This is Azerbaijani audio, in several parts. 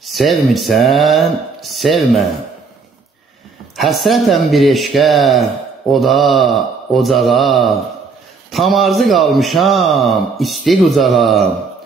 Sevmirsən, sevmə. Həsrətəm bir eşqə, oda, ocağa. Tam arzı qalmışam, isti qucağa.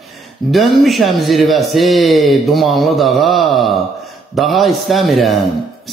Dönmüşəm zirvəsi dumanlı dağa. Daha istəmirəm,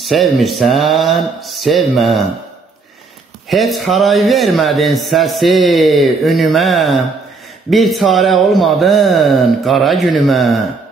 sevmirsən, sevmə. Heç haray vermədin səsi ünümə. Bir çarə olmadın qara günümə.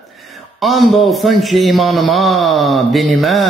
And olsun ki imanıma, dinimə.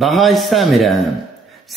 Daha istəmirəm,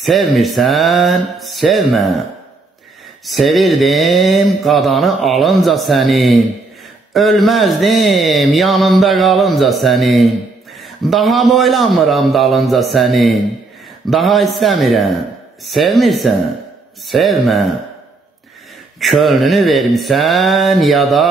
sevmirsən, sevmə. Sevirdim qadanı alınca səni, ölməzdim yanında qalınca səni. Daha boylanmıram dalınca səni, daha istəmirəm, sevmirsən, sevmə. Könlünü vermisən yada,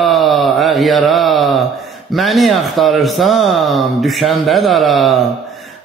əğyara, məni axtarırsan düşəndə dara.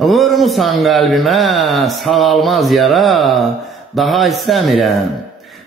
Vurmusan qəlbimə sağalmaz yara, daha istəmirəm,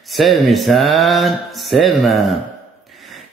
sevmirsən, sevmə.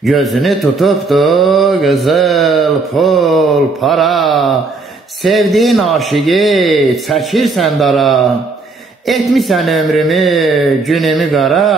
Gözünü tutubdu qızıl, pul, para, sevdiyin aşıqı çəkirsən dara. Etmisən ömrümü, günümü qara,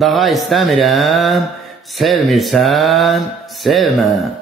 daha istəmirəm, sevmirsən, sevmə.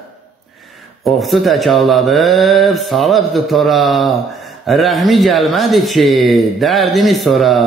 Ovçu tək aldadıb, salıbdı tora, rəhmi gəlmədi ki, dərdimi sora.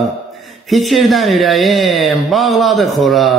Fikirdən ürəyim bağladı xora,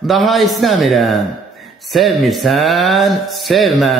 daha istəmirəm, sevmirsən, sevmə.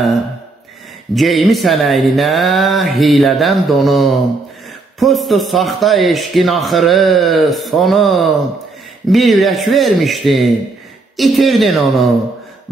Geymisən əyninə hilədən donu, pustu saxta eşqin axırı, sonu. Bir ürək vermişdin, itirdin onu,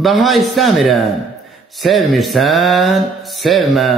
daha istəmirəm, sevmirsən, sevmə.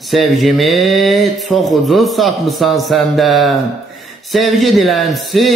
Sevgimi çox ucuz satmısan səndə, sevgi dilənçisi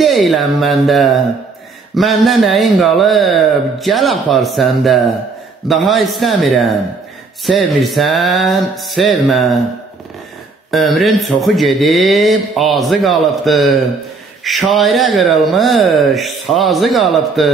deyiləm məndə. Məndə nəyin qalıb, gəl apar səndə, daha istəmirəm, sevmirsən, sevmə. Ömrün çoxu gedib, azı qalıbdı, şairə qırılmış, sazı qalıbdı.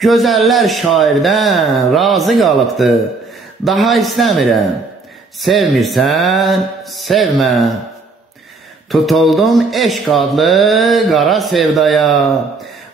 Gözəllər şairdən razı qalıbdı, daha istəmirəm, sevmirsən, sevmə. Tutuldum eşq adlı qara sevdaya,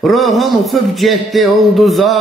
ruhum uçub getdi ulduza,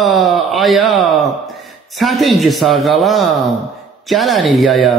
aya. Çətin ki sağ qalam, gələn ilyaya,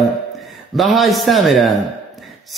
daha istəmirəm,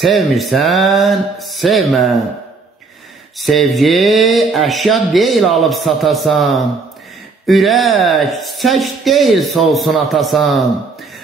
sevmirsən, sevmə. Sevgi əşya deyil alıb satasan, ürək çiçək deyil solsun atasan,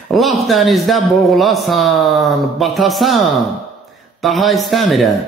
laf dənizdə boğulasan, batasan, daha istəmirəm,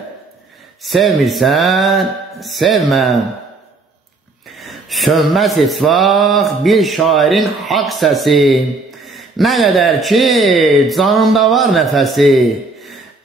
sevmirsən, sevmə. Sönməz heç vaxt bir şairin haqq səsi, nə qədər ki, canında var nəfəsi,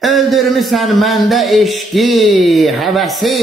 öldürmüsən məndə eşqi, həvəsi,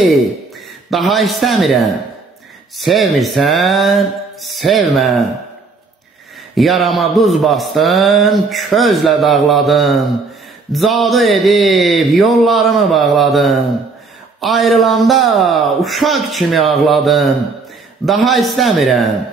daha istəmirəm, sevmirsən, sevmə. Yarama duz bastın, közlə dağladın, cadu edib yollarımı bağladın, ayrılanda uşaq kimi ağladın, daha istəmirəm,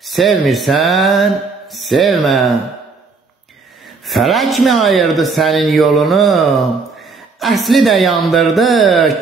sevmirsən, sevmə. Fələk mi ayırdı sənin yolunu? Əsli də yandırdı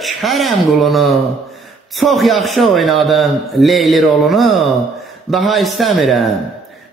kərəm qulunu. Çox yaxşı oynadın Leyli rolunu. Daha istəmirəm.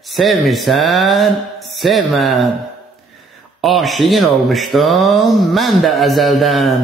Sevmirsən, sevmə. Aşiqin olmuşdum mən də əzəldən.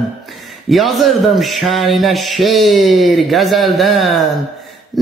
Yazırdım şəninə şeir qəzəldən.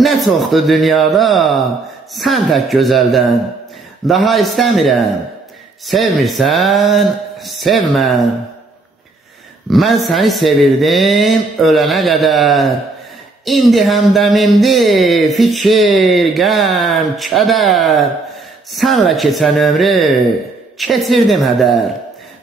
Nə çoxdur dünyada sən tək gözəldən. Daha istəmirəm. Sevmirsən, sevmə. Mən səni sevirdim ölənə qədər. İndi həmdəmimdir fikir, qəm, kədər. Sənlə keçən ömrü keçirdim hədər.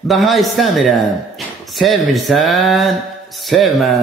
Daha istəmirəm. Sevmirsən, sevmə.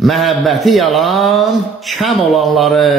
Məhəbbəti yalan, kəm olanları,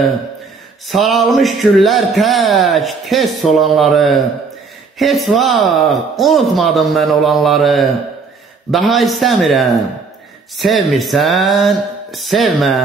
saralmış güllər tək, tez solanları, heç vaxt unutmadım mən olanları, daha istəmirəm, sevmirsən, sevmə.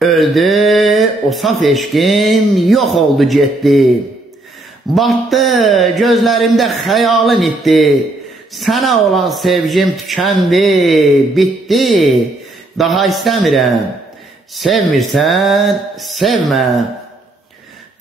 Öldü, o saf eşqim yox oldu getdi. Batdı gözlərimdə xəyalın itdi. Sənə olan sevgim tükəndi, bitdi. Daha istəmirəm. Sevmirsən, sevmə.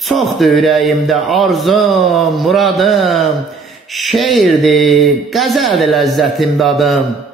Çoxdur ürəyimdə arzum, muradım, şeirdir, qəzəldir ləzzətim dadım.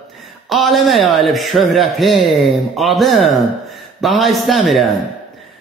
Aləmə yayılıb şöhrətim, adım, daha istəmirəm.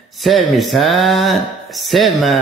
Sevmirsən, sevmə.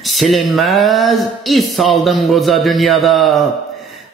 Silinməz iz saldım qoca dünyada.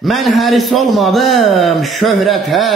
Mən həris olmadım şöhrətə,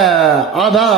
ada.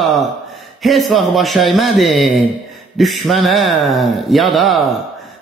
Heç vaxt baş əymədim düşmənə, yada.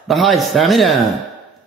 Daha istəmirəm.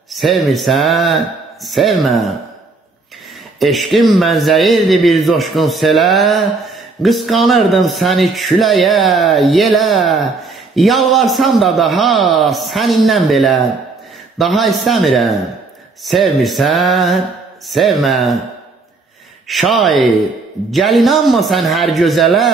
Sevmirsən, sevmə. Eşqim bənzəyirdi bir coşqun selə, qısqanırdım səni küləyə, yelə, yalvarsam da daha sənindən belə, daha istəmirəm, sevmirsən, sevmə. Şair, gəl inanma sən hər gözələ,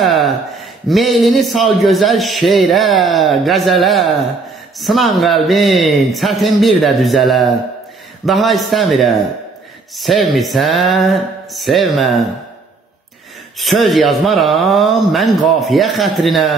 meylini sal gözəl şeirə, qəzələ, sınan qəlbin, çətin bir də düzələ, daha istəmirəm, Sevmirsən, sevmə. Söz yazmaram, mən qafiyə xətrinə.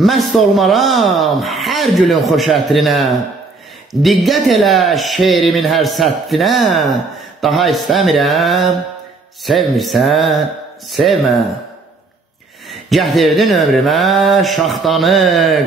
Məst olmaram hər gülün xoş ətrinə. Diqqət elə şeirimin hər səttinə. Daha istəmirəm, sevmirsən, sevmə. Gətirdin ömrümə şaxtanı,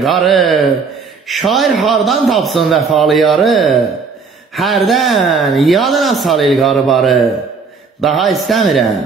qarı. Şair hardan tapsın vəfalı yarı? Hərdən yadına sal ilqarı barı, daha istəmirəm.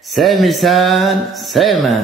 Sevmirsən, sevmə.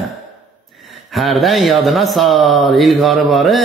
Hərdən yadına sal ilqarı barı,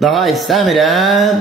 daha istəmirəm.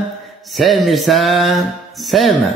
Sevmirsən, sevmə.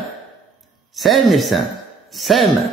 Sevmirsən, sevmə.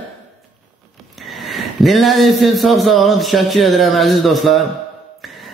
Dinlədiyiniz üçün çox sağ olun, təşəkkür edirəm əziz dostlar.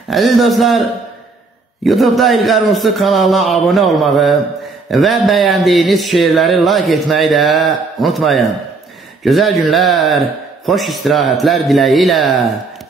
Əziz dostlar, YouTube-da İlqar Musluk kanalına abunə olmağı, və bəyəndiyiniz şeirləri like etməyi də unutmayın. Gözəl günlər, xoş istirahətlər diləyi ilə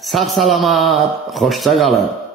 sağ salamat, xoşça qalın.